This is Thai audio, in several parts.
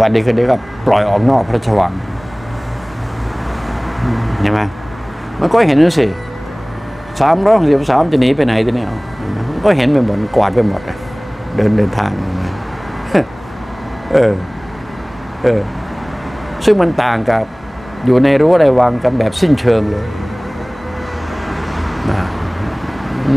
วันดีคืนดีก็ปล่อยออกนอกพระราชวังเห็นไหมมันก็เห็นนั่นสิสามร้อยสิบสามจะหนีไปไหนทีนี้เอามันก็เห็นไปหมดกวาดไปหมดอะเดินเดินทางมาเออ เออ ซึ่งมันต่างกับอยู่ในรั้วในวังกันแบบสิ้นเชิงเลยนะ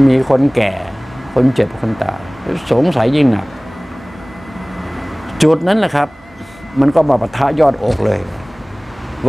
มีคนแก่ คนเจ็บคนตาย สงสัยยิ่งหนัก จุดนั้นแหละครับ มันก็มาปะทะยอดอกเลย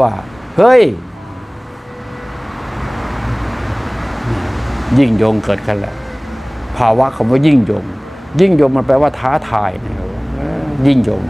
ว่า เฮ้ย ยิ่งยงเกิดกันแล้วภาวะคำว่ายิ่งยง ยิ่งยงมันแปลว่าท้าทายนะครับยิ่งยง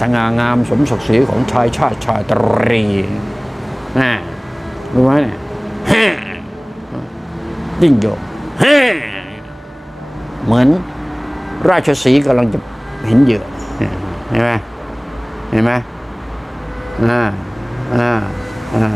สง่างามสมศักดิ์ศรีของชายชาติชายตรีนะรู้ไหมเนี่ยยิ่งยงเหมือนราชสีกำลังจะเห็นเหยื่อเห็นไหม เห็นไหมอ่าอ่าอ่า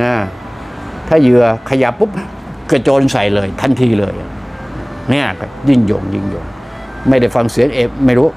นะถ้าเหยื่อขยับปุ๊บกระโจนใส่เลย ทันทีเลย เนี่ยยิ่งยงยิ่งยง ไม่ได้ฟังเสียงเอฟไม่รู้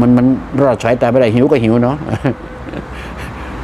มันมันรอดสายตาไม่ได้หิวก็หิวเนาะ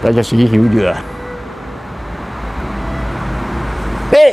ราชสีหิวเหยื่อเฮ้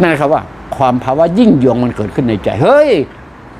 นั่นนะครับว่า ความภาวะยิ่งยงมันเกิดขึ้นในใจ เฮ้ย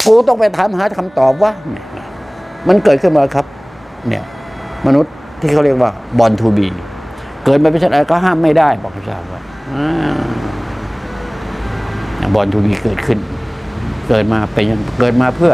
กูต้องไปถามหาคำตอบว่าเนี่ย มันเกิดขึ้นมาครับ เนี่ยมนุษย์ที่เขาเรียกว่าบอลทูบีเกิดมาเป็นชาติอะไรก็ห้ามไม่ได้บอกพระเจ้าว่าบอลทูบีเกิดขึ้น เกิดมาเป็นเกิดมาเพื่อ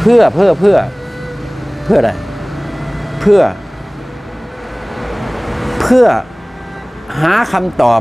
เพื่อเพื่อเพื่อ เพื่ออะไร เพื่อ เพื่อหาคำตอบ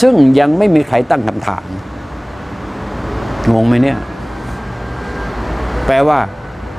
ซึ่งยังไม่มีใครตั้งคำถามงงไหมเนี่ย แปลว่า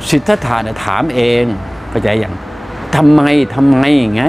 สิทธัตถะเนี่ยถามเองเข้าใจอย่างทำไมทำไมไง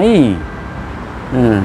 อืม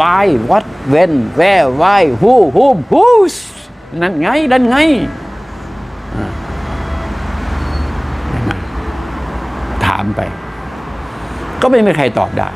why what when where why who whom whose นั่นไงนั่นไงถามไป ก็ไม่มีใครตอบได้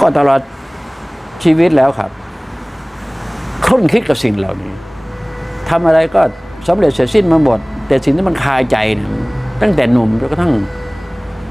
ก็ตลอดชีวิตแล้วครับ ค้นคิดกับสิ่งเหล่านี้ทำอะไรก็ สำเร็จเสร็จสิ้นมาหมด แต่สิ่งที่มันคาใจเนี่ยตั้งแต่หนุ่มจนกระทั่ง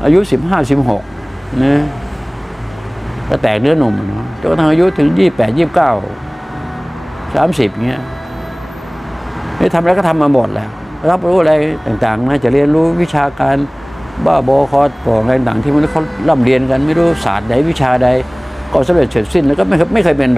อายุสิบห้าสิบหกนะก็แตกเนื้อหนุ่มเนาะจนกระทั่งอายุถึงยี่แปดยี่บเก้าสามสิบเงี้ยนี่ทำแล้วก็ทำมาหมดแล้ว รับรู้อะไรต่างๆนะจะเรียนรู้วิชาการบ้าบอคอร์สปองอะไรต่างๆที่มันเขาล่ำเรียนกัน ไม่รู้ศาสตร์ใดวิชาใดก็สำเร็จเสร็จสิ้นแล้วก็ไม่ไม่เคยเป็น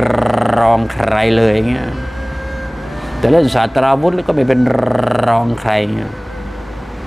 รองใครเลยเงี้ย แต่เล่นศาสตราวุธแล้วก็ไม่เป็นรองใครเงี้ย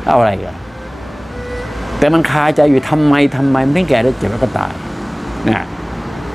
เอาอะไรกันแต่มันคาใจอยู่ทำไมทำไมมันถึงแก่ได้เจ็บแล้วก็ตายนะ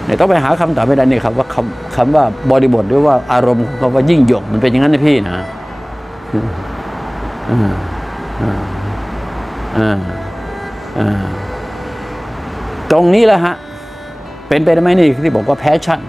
เนี่ยต้องไปหาคำตอบให้ได้นี่ครับว่าคำคำว่าบริบทหรือว่าอารมณ์ของคำว่ายิ่งหยงมันเป็นอย่างนั้นนะพี่นะอ่าอ่าอ่าอ่าตรงนี้แหละฮะ เป็นไปได้ไหมนี่ที่บอกว่าแพชชั่น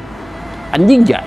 อันยิ่งใหญ่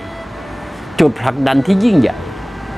จุดผลักดันที่ยิ่งใหญ่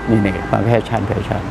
นี่นี่มาแพชชั่นแพชชั่น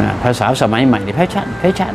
นะภาษาสมัยใหม่นี่แพชชั่นแพชชั่น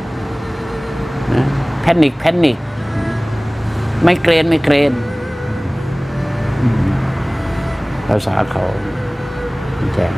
นะแพนิคแพนิคไม่เกรนไม่เกรน ภาษาเขาแจ้ง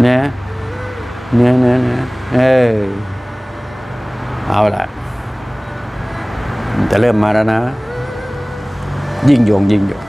เนื้อเนื้อเนื้อเนื้อเออเอาละจะเริ่มมาแล้วนะ ยิ่งโยงยิ่งโยง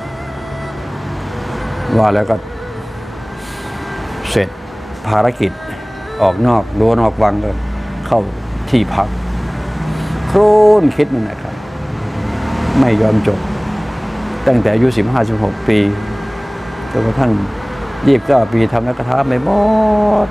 ว่าแล้วก็ เสร็จภารกิจออกนอกรั้วนอกวังก็เข้าที่พัก ครูนคิดมันนะครับ ไม่ยอมจบ ตั้งแต่อายุสิบห้าสิบหกปีจนกระทั่งยิบเก้าปีทำนักกระทาไม่หมด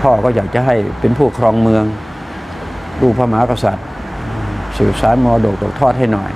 พ่อก็อยากจะให้เป็นผู้ครองเมืองลูกพระมหากษัตริย์ สืบสารมรดกตกทอดให้หน่อย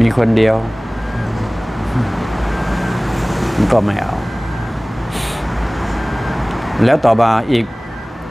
มีคนเดียว มันก็ไม่เอา แล้วต่อมาอีก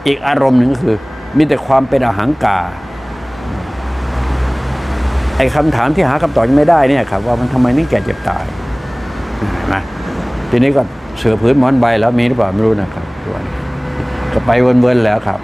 อีกอารมณ์หนึ่งก็คือ มีแต่ความเป็นอาหังกาไอ้คำถามที่หาคำตอบยังไม่ได้เนี่ยครับ ว่ามันทำไมนึกแก่เจ็บตายเห็นไหมทีนี้ก็เสือพื้นหมอนใบแล้วมีหรือเปล่าไม่รู้นะครับตัวนี้ก็ไปวนๆแล้วครับ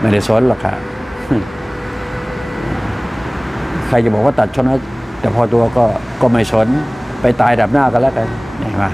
ไม่ได้สนหรอกครับใครจะบอกว่าตัดชนะแต่พอตัวก็ก็ไม่สนไปตายดับหน้ากันแล้วกันเห็นไหม